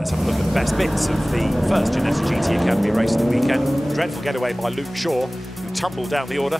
let's have a look at the best bits of the first Ginetta GT Academy race of the weekend. Dreadful getaway by Luke Shaw, who tumbled down the order,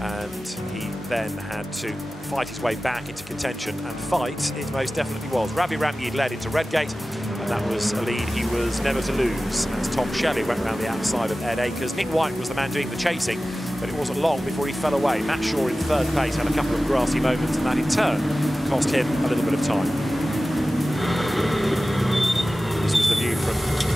and he then had to fight his way back into contention, and fight it most definitely was. Ravi Ramyead led into Redgate, and that was a lead he was never to lose, as Tom Shelley went around the outside of Ed Akers. Nick White was the man doing the chasing, but it wasn't long before he fell away. Matt Shaw in third place had a couple of grassy moments, and that in turn cost him a little bit of time.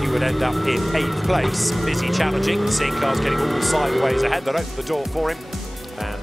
He would end up in eighth place, busy challenging, seeing cars getting all sideways ahead. That opened the door for him, and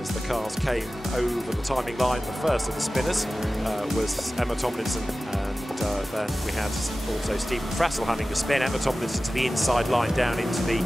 as the cars came over the timing line, the first of the spinners uh, was Emma Tomlinson, and uh, then we had also Stephen Frassel having a spin. Emma Tomlinson to the inside line down into the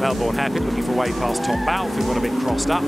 Melbourne hairpin, looking for way past Tom Balfe, who got a bit crossed up.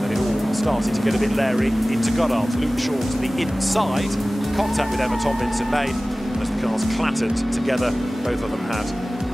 Then it all started to get a bit leery into Goddard. Luke Shaw to the inside. Contact with Emma Tomlinson made as the cars clattered together. Both of them had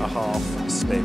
a half spin.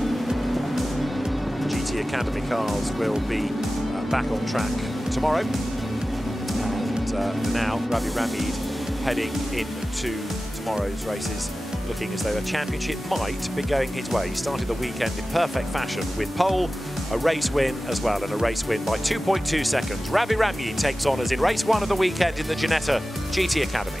GT Academy cars will be uh, back on track tomorrow. And uh, for now, Ravi Ramyead heading into tomorrow's races looking as though a championship might be going his way. He started the weekend in perfect fashion with pole, a race win as well, and a race win by 2.2 seconds. Ravi Ramyead takes honours in race one of the weekend in the Ginetta GT Academy.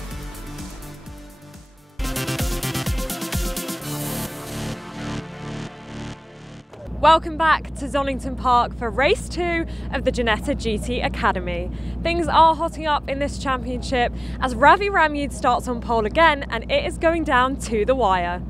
Welcome back to Donington Park for race two of the Ginetta GT Academy. Things are hotting up in this championship as Ravi Ramyead starts on pole again and it is going down to the wire.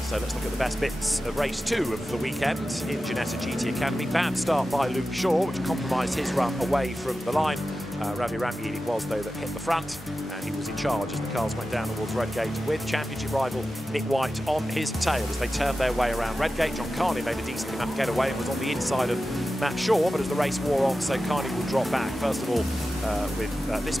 So let's look at the best bits of race two of the weekend in Ginetta GT Academy. Bad start by Luke Shaw, which compromised his run away from the line. Uh, Ravi Ramyead it was, though, that hit the front, and he was in charge as the cars went down towards Redgate with championship rival Nick White on his tail as they turned their way around Redgate. John Carney made a decent enough getaway and was on the inside of Matt Shaw, but as the race wore on, so Carney will drop back. First of all, uh, with uh, this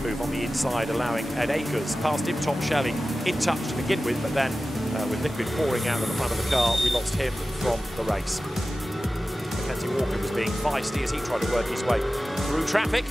move on the inside, allowing Ed Akers past him, Tom Shelley in touch to begin with, but then uh, with liquid pouring out of the front of the car, we lost him from the race. Mackenzie Walker was being feisty as he tried to work his way through traffic.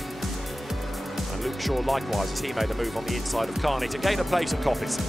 And Luke Shaw likewise as he made a move on the inside of Carney to gain a place at Coppice.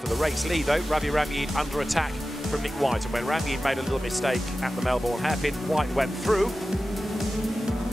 For the race lead though, Ravi Ramyead under attack from Nick White and when Ramyead made a little mistake at the Melbourne hairpin, White went through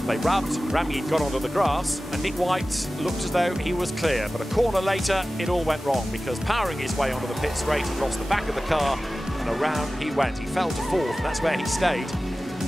they rubbed, Ramyead got onto the grass, and Nick White looked as though he was clear. But a corner later, it all went wrong because powering his way onto the pit straight across the back of the car, and around he went. He fell to fourth, and that's where he stayed.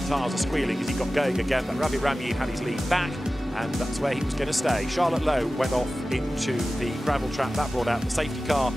Tyres are squealing as he got going again, but Ravi Ramyead had his lead back, and that's where he was going to stay. Charlotte Lowe went off into the gravel trap. That brought out the safety car.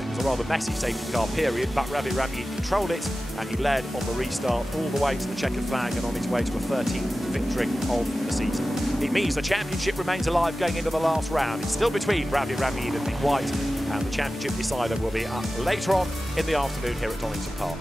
It was a rather messy safety car period, but Ravi Ramyead controlled it, and he led on the restart all the way to the checkered flag and on his way to a 13th victory of the season. It means the championship remains alive going into the last round. It's still between Ravi Ramyead and Nick White, and the championship decider will be up later on in the afternoon here at Donington Park.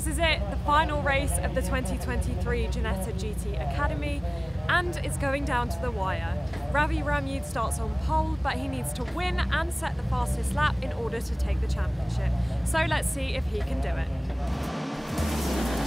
This is it, the final race of the 2023 Ginetta GT Academy, and it's going down to the wire. Ravi Ramyead starts on pole, but he needs to win and set the fastest lap in order to take the championship. So let's see if he can do it.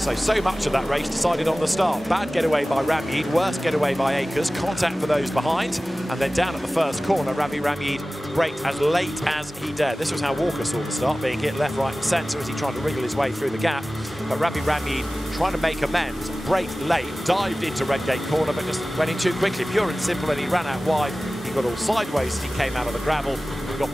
So, so much of that race decided on the start. Bad getaway by Ramyead, worst getaway by Akers, contact for those behind, and then down at the first corner, Ravi Ramyead braked as late as he dared. This was how Walker saw the start, being hit left, right and centre as he tried to wriggle his way through the gap. But Ravi Ramyead trying to make amends, braked late, dived into Redgate corner, but just went in too quickly, pure and simple, and he ran out wide. He got all sideways as he came out of the gravel, got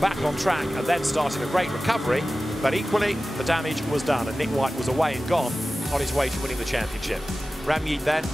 back on track and then started a great recovery, but equally the damage was done and Nick White was away and gone on his way to winning the championship. Ramyead then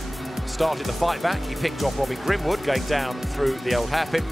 started the fight back. He picked off Robin Grimwood going down through the old hairpin.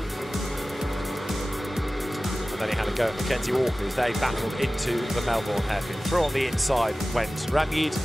And then he had a go at Mackenzie Walker as they battled into the Melbourne hairpin. Through on the inside went Ramyead.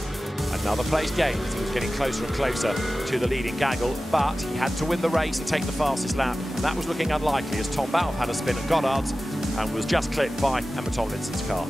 Another place gained as he was getting closer and closer to the leading gaggle, but he had to win the race and take the fastest lap, and that was looking unlikely as Tom Balfe had a spin at Goddard's and was just clipped by Emma Tomlinson's car.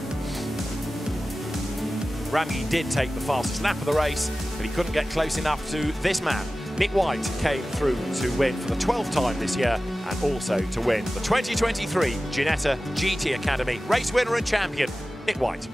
Ramy did take the fastest lap of the race, but he couldn't get close enough to this man, Nick White came through to win for the 12th time this year and also to win the 2023 Ginetta GT Academy race winner and champion, Nick White.